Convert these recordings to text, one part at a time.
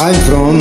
I'm from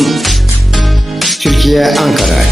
Türkiye, Ankara.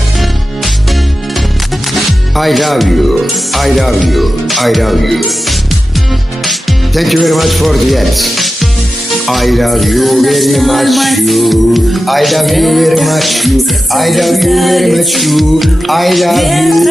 I love you. I love you. I love you. Thank you very much for the ads. I love you very much you. I love you very much you. I love you very much you. I love you.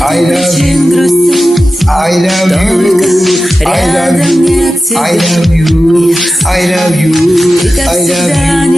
I love you. I love you. I love you. I love you. I love you. I love you.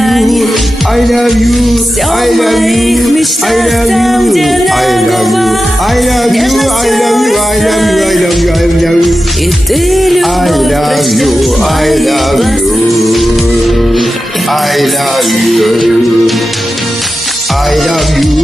I love you, Всё I в love моих you, мечтах I love там, you, где I love you, нагова I love you, I нежностью love you, I love you, I love you, I love you. И ты I любовь love you, прочтешь в I моих love глазах. you, I love you. I love you,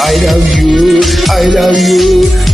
I love you, I love you,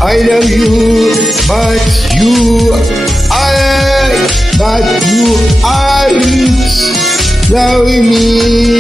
I love you, but you, I, but you aren't loving me.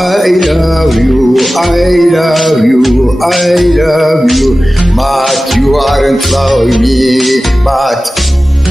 I love you, I love you, I love you, but you aren't loving me, but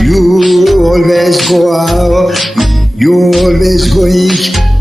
you always go out, you always going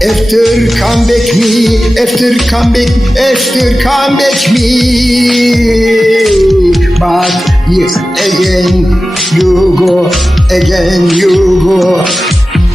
after come back me, after come back, after come back me, but yes, again you go, again you go.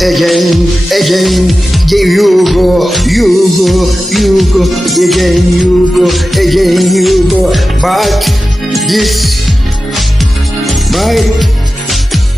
Again, again, you go, you go, you go, again, you go, again, you go. But this, but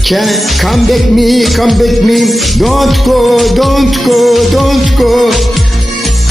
can come back me, come back me. Don't go, don't go, don't go.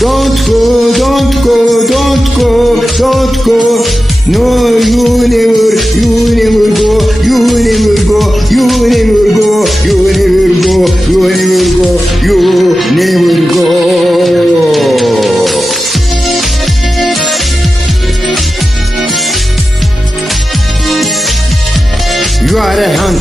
Don't go, don't go, don't go, don't go. No, you never, you never go, you never go, you never go, you never go, you never go, you never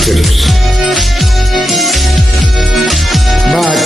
hunter, but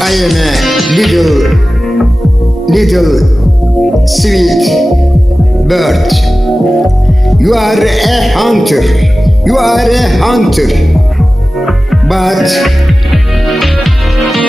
I am a little, little sweet bird. You are a hunter. You are a hunter. But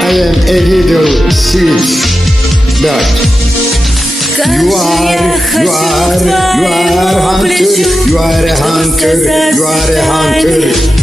I am a little sweet bird. You are, you are, you are a hunter. You are a hunter. You are a hunter.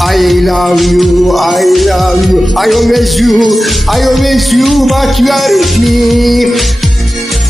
I love you, I love you, I always you, I always you, but you aren't me.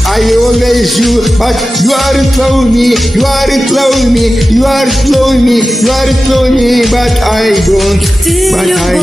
I always you, but you aren't loving me, you aren't loving me, you aren't loving me, you aren't loving me, but I don't, but I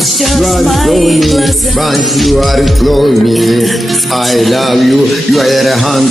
it's run my blessing. Once you are told me, I love you. You are a hunter.